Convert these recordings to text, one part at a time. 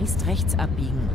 zunächst rechts abbiegen.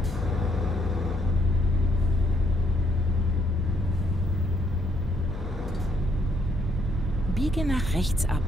Biege nach rechts ab.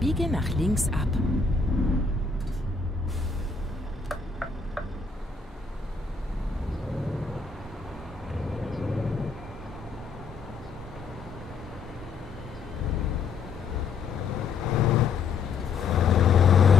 Biege nach links ab.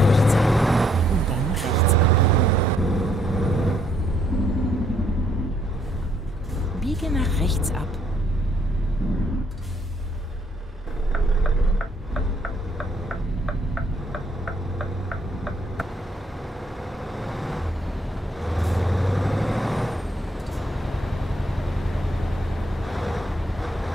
Rechts ab und dann rechts abbiegen. Biege nach rechts ab.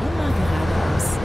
Immer geradeaus.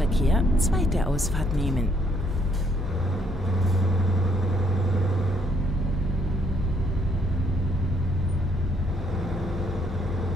Am Kreisverkehr zweite Ausfahrt nehmen.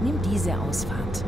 Nimm diese Ausfahrt.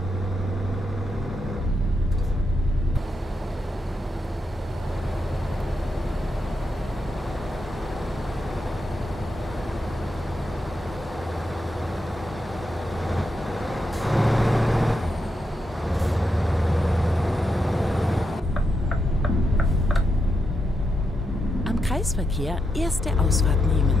Kreisverkehr erste Ausfahrt nehmen.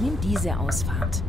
Nimm diese Ausfahrt.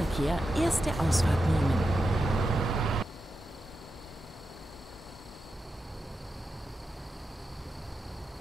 Kreisverkehr erste Ausfahrt nehmen.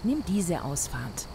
Nimm diese Ausfahrt.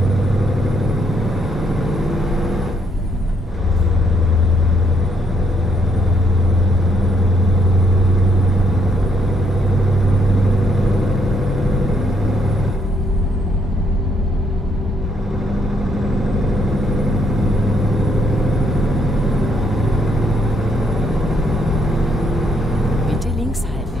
Bitte links halten.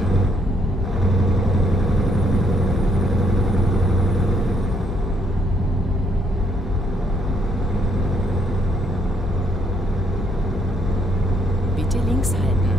Bitte links halten.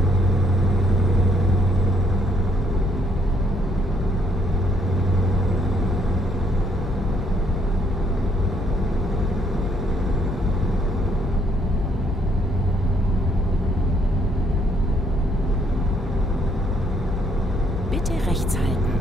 Bitte rechts halten.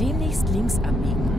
Demnächst links abbiegen.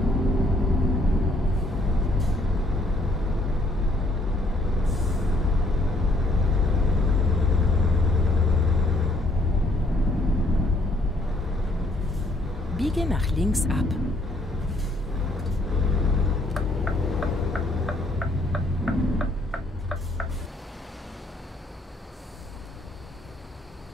Biege nach links ab.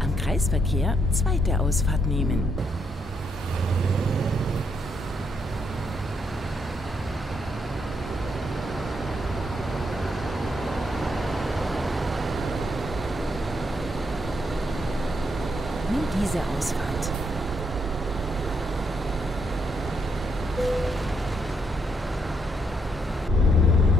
Am Kreisverkehr zweite Ausfahrt nehmen.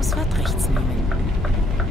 Ausfahrt rechts nehmen.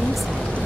think so.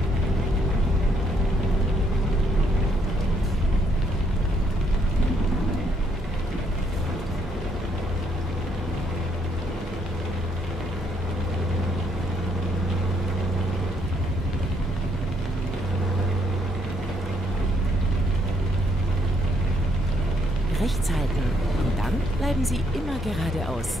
Bleiben Sie immer geradeaus.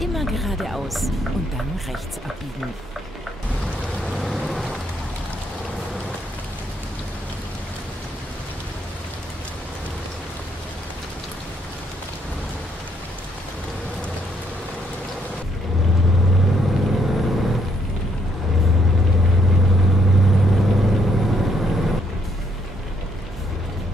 Immer geradeaus und dann rechts abbiegen.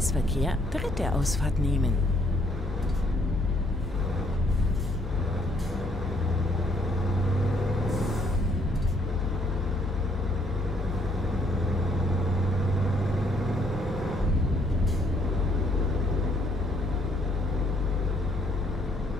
Kreisverkehr dritte Ausfahrt nehmen.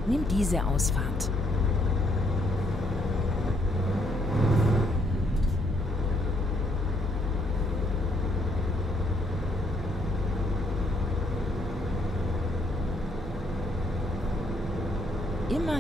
Nimm diese Ausfahrt.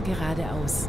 Immer geradeaus.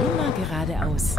Immer geradeaus.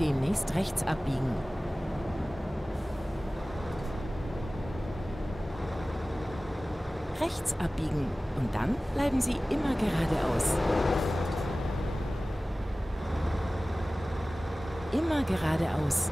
Demnächst rechts abbiegen. Rechts abbiegen und dann bleiben Sie immer geradeaus. Immer geradeaus.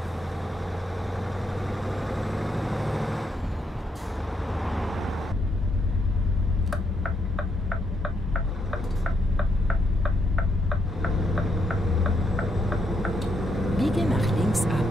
Biege nach links ab.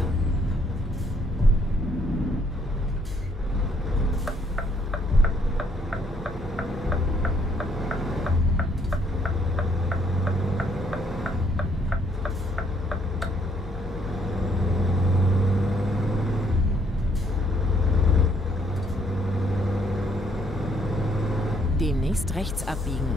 Demnächst rechts abbiegen.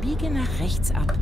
Biege nach rechts ab.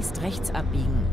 Demnächst rechts abbiegen.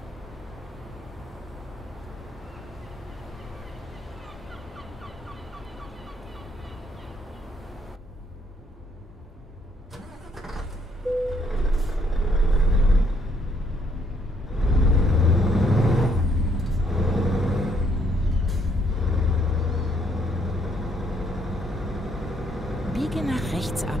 Biege nach rechts ab.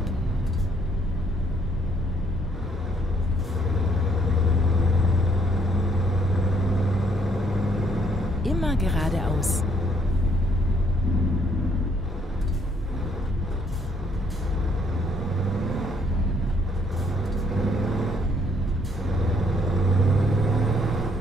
Immer geradeaus.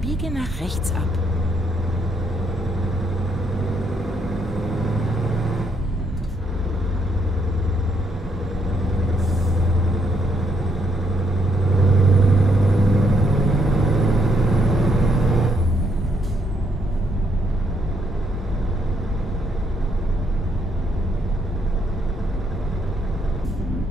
Biege nach rechts ab.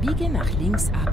Biege nach links ab.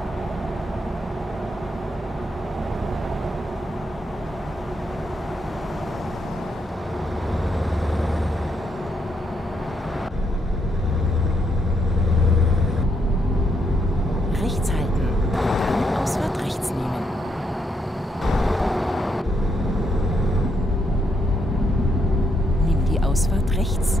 Ausfahrt rechts.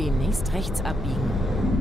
Demnächst rechts abbiegen.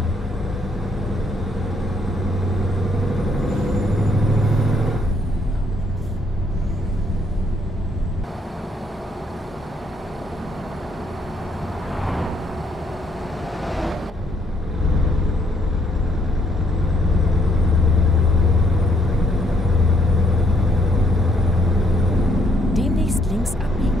links abbiegen.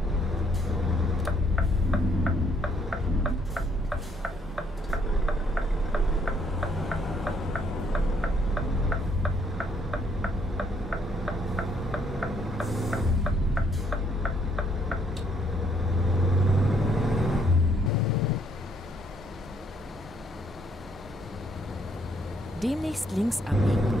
Demnächst links abbiegen.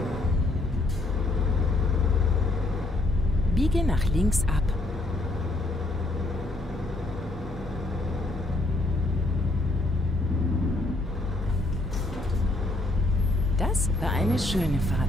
Biege nach links ab. Das war eine schöne Fahrt.